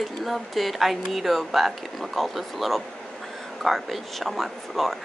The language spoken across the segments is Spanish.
I loved it. I need a vacuum. Look all this little garbage on my floor.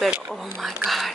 Pero, oh my god.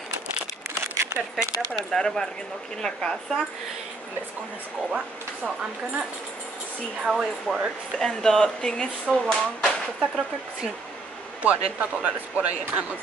Perfecta para andar barriendo aquí en la casa. Les con la escoba. So I'm gonna see how it works. And the thing is so long. Esta creo que 40 dólares por ahí en Amazon.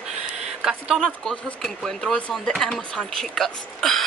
Casi todas las cosas que encuentro son de Amazon, chicas.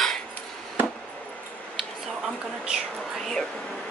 So I'm gonna try it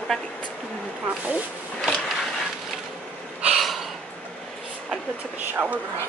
right take a shower, girl.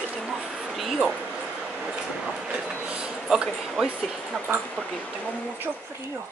Yo tengo frío. Ok, hoy sí, la apago porque tengo mucho frío.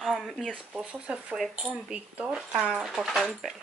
Um, mi esposo se fue con Víctor a cortar el pelo.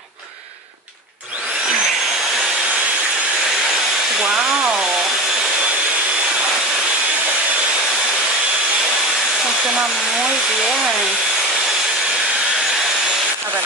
Wow. Funciona muy bien. A ver.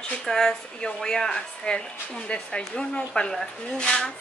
Chicas, yo voy a hacer un desayuno para las niñas.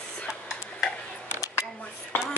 ¿Cómo están?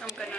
I'm gonna,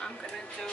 I'm gonna do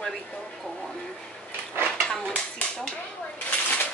huevito con jamoncito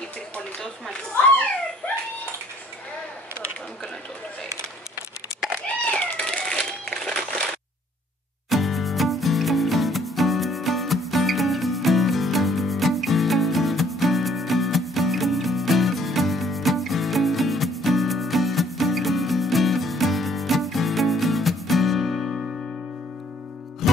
y frijolitos machucados.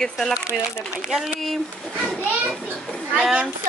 Aquí está la comida de Mayali. Nancy, I am so.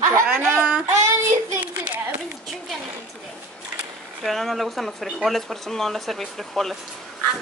I Joanna. haven't ate anything today. I haven't drink anything today. A Joana no le gustan los frijoles, por eso no le serví frijoles. Ah,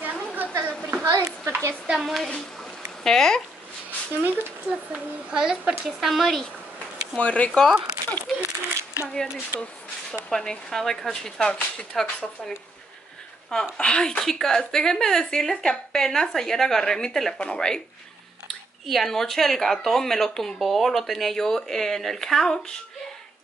yo me gustan los frijoles porque está muy rico. ¿Eh? Yo me gustan los frijoles porque está muy rico. Muy rico. Mayeli so, so funny. I like how she talks. She talks so funny. Ah, ay, chicas, déjenme decirles que apenas ayer agarré mi teléfono, right? Y anoche el gato me lo tumbó, lo tenía yo en el couch,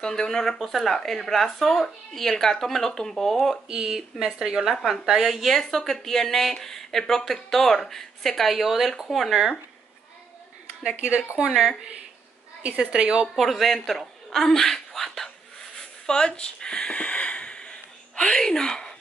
donde uno reposa el brazo, y el gato me lo tumbó y me estrelló la pantalla. Y eso que tiene el protector se cayó del corner, de aquí del corner, y se estrelló por dentro. I'm what the fudge? Ay, no.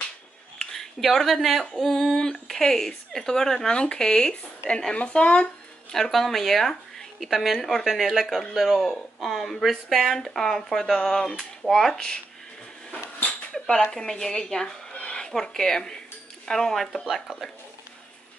Ya ordené un case. Estuve ordenando un case en Amazon. A ver cuándo me llega. Y también ordené like a little um, wristband um, for the watch. Para que me llegue ya. Porque I don't like the black color.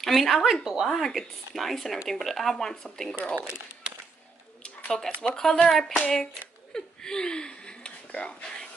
I mean, I like black. It's nice and everything. But I want something girly. So guess what color I picked? Girl.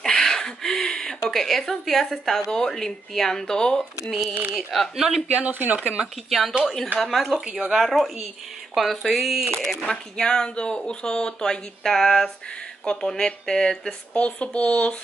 ok, esos días he estado limpiando mi... ah, no limpiando, sino que maquillando y nada más lo que yo agarro y cuando estoy eh, maquillando uso toallitas, cotonetes, disposables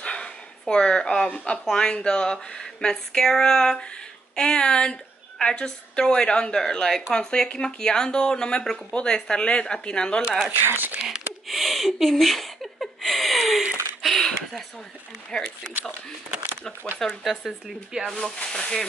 for um, applying the mascara and I just throw it under. Like, cuando estoy aquí maquillando, no me preocupo de estarle atinando la trash can. Y miren. That's so embarrassing. Lo que voy a hacer ahorita es limpiarlo. Traje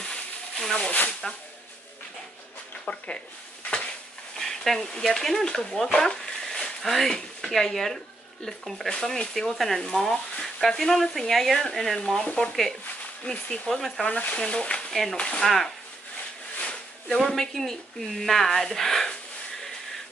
una bolsita. Porque ya tienen su bolsa. Y ayer les compré esto a mis hijos en el mall. Casi no lo enseñé ayer en el mall porque mis hijos me estaban haciendo enojar. They were making me mad.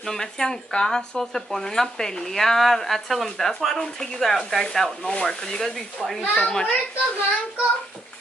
No me hacían caso, se ponen a pelear. I tell them, that's why I don't take you guys out nowhere, because you guys be fighting so much.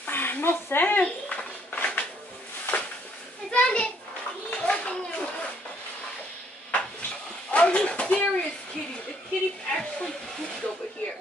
Ah, No sé. I found it. Open your Are you serious, Kitty? The kitty actually pooped over here.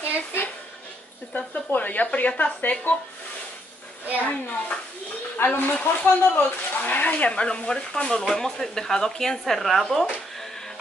Can I see? Está hasta por allá, pero ya está seco. A lo mejor cuando lo... Ay, a lo mejor es cuando lo hemos dejado aquí encerrado.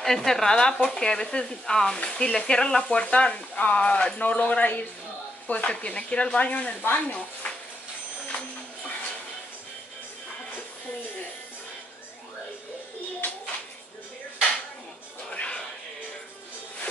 Encerrada porque a veces um, si le cierran la puerta ah, no logra ir, pues se tiene que ir al baño en el baño.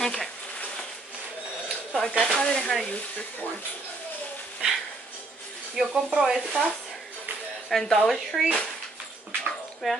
Okay. So I guess I didn't know to use this one. Yo compro estas en Dollar Tree. Vean.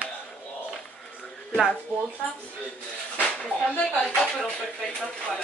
Las bolsas. Están delgaditas pero perfectas para...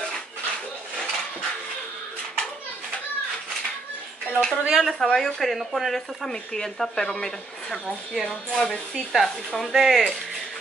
El otro día le estaba yo queriendo poner estas a mi clienta, pero miren, se rompieron nuevecitas y son de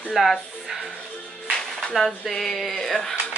las las de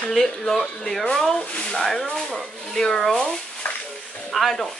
Li- Lo- Liro, Liro, o Liro, I don't.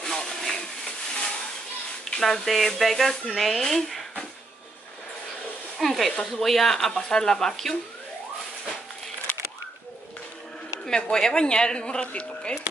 Las de Vegas Nay. Ok, entonces voy a, a pasar la vacuum. Me voy a bañar en un ratito, ¿ok?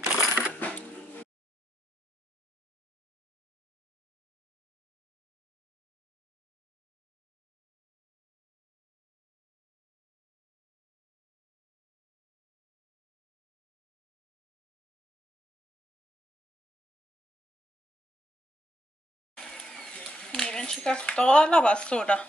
Chicas, toda la basura.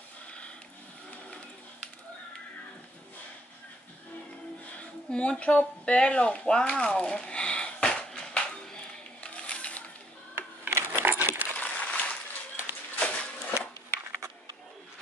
Mucho pelo, wow.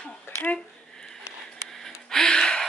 Ok.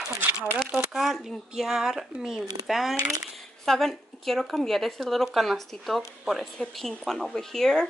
Bueno, ahora toca limpiar mi vanity. ¿Saben? Quiero cambiar ese little canastito por ese pink one over here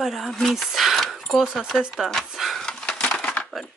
para mis cosas estas. Bueno,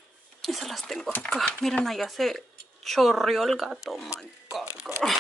esas las tengo acá. Miren, allá se chorreó el gato. Oh my god, girl.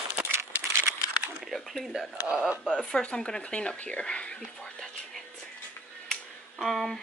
I need to clean that up. But first I'm gonna clean up here before touching it. Um,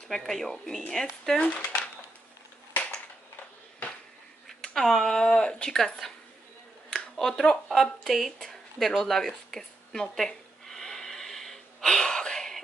se me cayó mi este. Ah, chicas, otro update de los labios que noté.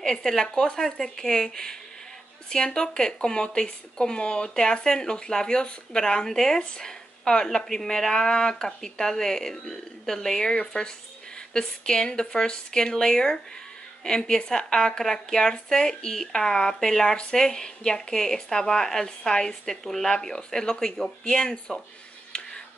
Este, la cosa es de que siento que como te, como te hacen los labios grandes, ah, la primera capita de the layer, your first the skin, the first skin layer, empieza a craquearse y a pelarse ya que estaba al size de tus labios. Es lo que yo pienso.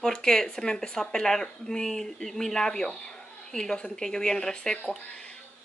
Porque se me empezó a pelar mi, mi labio y lo sentía yo bien reseco.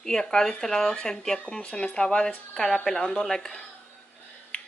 Y acá de este lado sentía como se me estaba descarapelando like,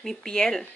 mi piel.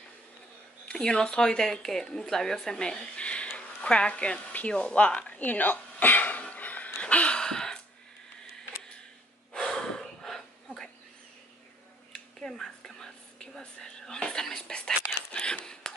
Yo no soy de que mis labios se me crack and peel a lot, you know. ok. ¿Qué más? ¿Qué más? ¿Qué va a hacer? ¿Dónde están mis pestañas?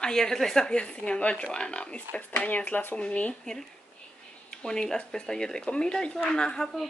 Ayer les había enseñado a Joana mis pestañas. Las uní, miren. Uní las pestañas. Le digo, mira Joana, have a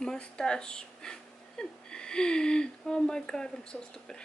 mustache. oh my god, I'm so stupid.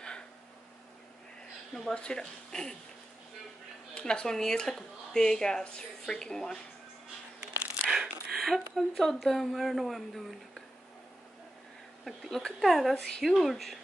No voy a tirar. Las uní es like a big ass freaking one. I'm so dumb. I don't know what I'm doing. Look. Like, look at that. That's huge.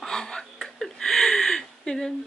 Oh my god. Miren.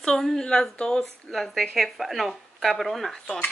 son las dos, las de jefa. No, cabrona son.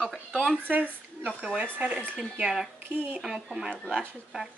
Ok, entonces lo que voy a hacer es limpiar aquí. I'm gonna put my lashes back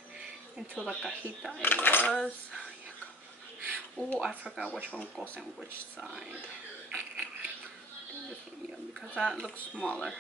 into la cajita. Oh, I forgot which one goes in which side. Because that looks smaller.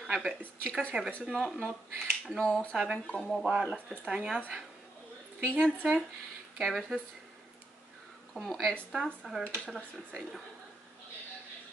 Chicas, si a veces no, no, no saben cómo van las pestañas, fíjense que a veces como estas, a ver que se las enseño.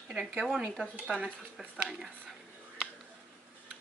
Miren qué bonitas están estas pestañas.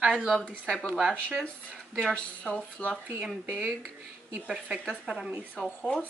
I love these type of lashes. They are so fluffy and big y perfectas para mis ojos.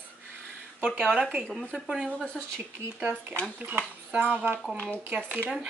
Porque ahora que yo me estoy poniendo de esas chiquitas que antes las usaba, como que así eran,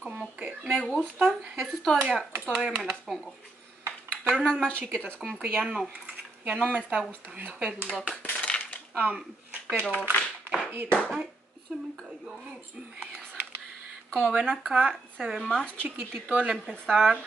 como que me gustan. Estas todavía, todavía me las pongo. Pero unas más chiquitas, como que ya no, ya no me está gustando el look. Um, pero, ay, se me cayó mi. Como ven acá, se ve más chiquitito el empezar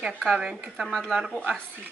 que acá ven que está más largo así.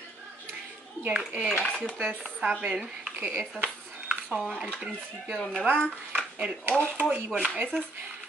Y eh, así ustedes saben que esas son el principio donde va el ojo. Y bueno, esas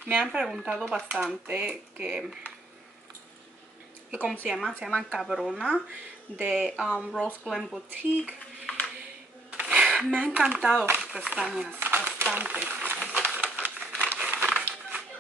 me han preguntado bastante que, que ¿cómo se llaman? Se llaman Cabrona de um, Rose Glen Boutique. Me ha encantado sus pestañas, bastante.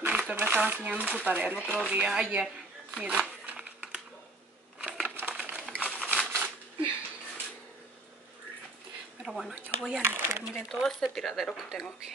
Usted me estaba enseñando su tarea el otro día, ayer. Miren. Pero bueno, yo voy a limpiar, miren todo este tiradero que tengo aquí.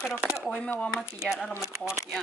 Creo que hoy me voy a maquillar a lo mejor ya.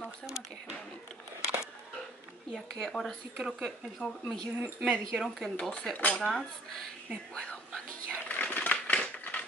No sé, maquillaje bonito. Ya que ahora sí creo que me, dijo, me dijeron que en 12 horas me puedo maquillar.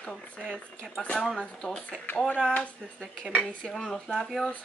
Entonces ya pasaron las 12 horas desde que me hicieron los labios.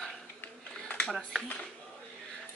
Ahora sí,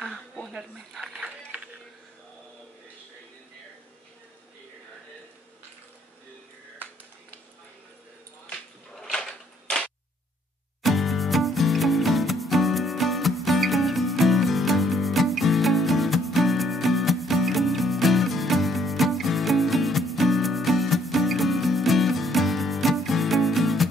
a ponerme labial.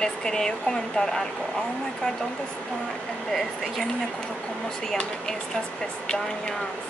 Les quería yo comentar algo. Oh my god, ¿dónde está el de este? Ya ni me acuerdo cómo se llaman estas pestañas.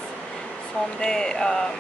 Son de... um,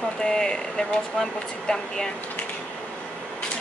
son de, de Rose Boutique también.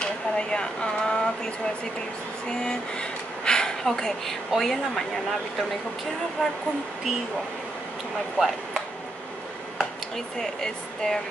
Voy a dejar allá. Ah, ¿qué les iba a decir? ¿Qué les iba a decir? Ok, hoy en la mañana Víctor me dijo, quiero hablar contigo. I'm like, what? Dice, este...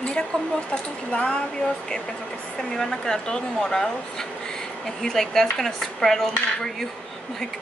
Mira cómo están tus labios, que pensó que se me iban a quedar todos morados. And he's like, that's gonna spread all over you. I'm like,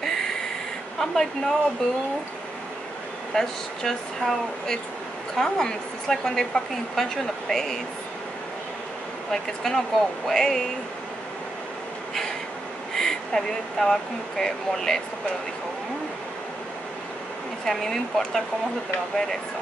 I'm like, no, boo. That's just how it comes. It's like when they fucking punch you in the face. Like, it's gonna go away. David estaba como que molesto, pero dijo, mm. dice, a mí me importa cómo se te va a ver eso.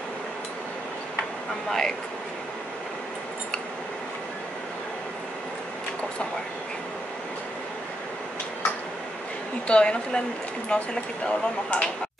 I'm like, Y todavía no se le, no se le ha quitado lo enojado.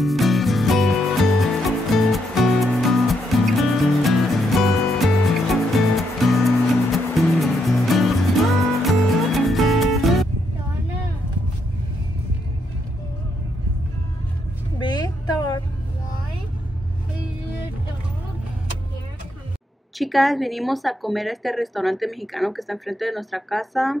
Chicas, venimos a comer a este restaurante mexicano que está enfrente de nuestra casa.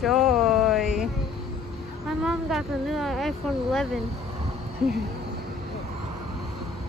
Joy. My mom got the new iPhone 11.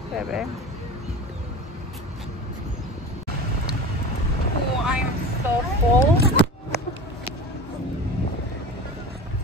Bebé. Oh, I am so full.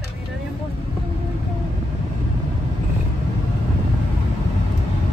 Se mira bien bonito.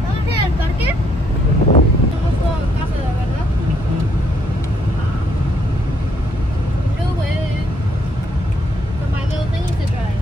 ¿Vamos a ir al parque? Estamos todo en casa, la verdad. No way. For my little things to drive.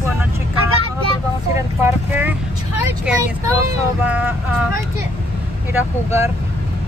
Bueno, I chicas, got nosotros that vamos a ir al parque. Charge Que mi my esposo phone. va a Charge it. ir a jugar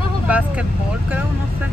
Oh, básquetbol, creo, no sé.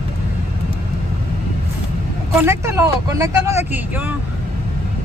Conéctalo, conéctalo de aquí, yo.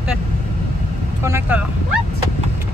Ven, Conéctalo. What?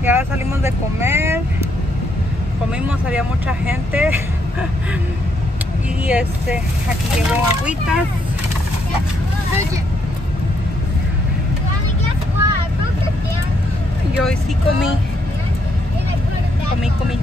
Ya salimos de comer. Comimos, había gente. Y este, aquí llegó agüitas. Yeah, charge it. Mommy, guess what? I broke it down. Y hoy sí comí, comí, comí.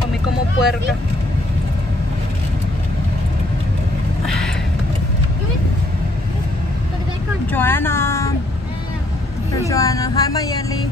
Comí como puerca. Joanna. Joanna. Hi, Mayeli.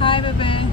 Hi, bebé.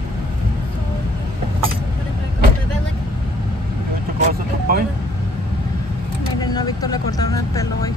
Cosa te fue? Miren, a Víctor le cortaron el pelo hoy.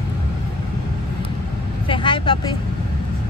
Say hi, papi.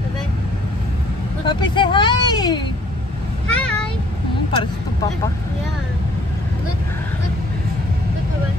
Bebé. Papi, say hi. Hi. Mm, parece tu papá. Yeah. Look, look, look.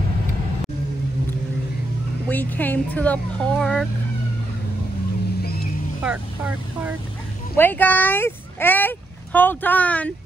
We came to the park. Park, park, park. Wait, guys. Hey, hold on.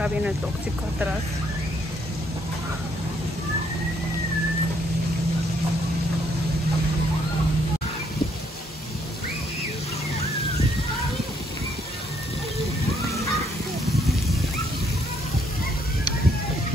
Acá viene el tóxico atrás.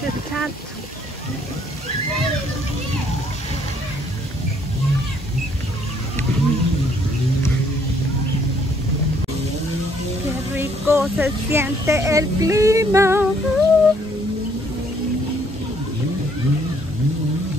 This cat. Qué se siente el clima.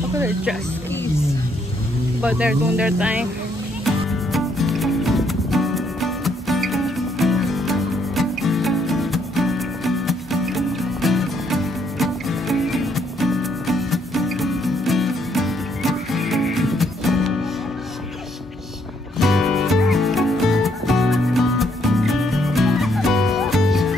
Look at the jet skis. But they're doing their thing.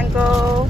Mango,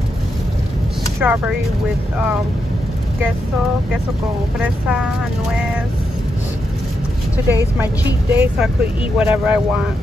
strawberry with um, queso, queso con fresa, nuez. Today is my cheat day, so I could eat whatever I want.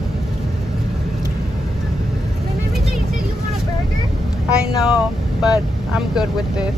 Remember that you said you want a burger? I know, but I'm good with this.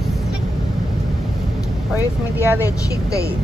Hoy es mi día de cheat day.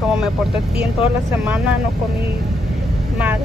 Como me porté bien toda la semana, no comí mal.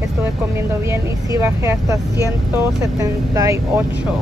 Estuve comiendo bien y sí bajé hasta 178.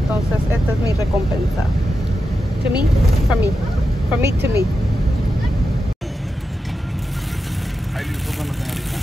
Entonces, esta es mi recompensa. To me, for me. For me, to me. Ahí le toca la señorita.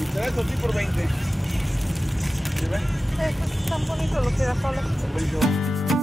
Y tres así por 20. ¿Sí ven? Estos están bonitos los girasoles. Por 20.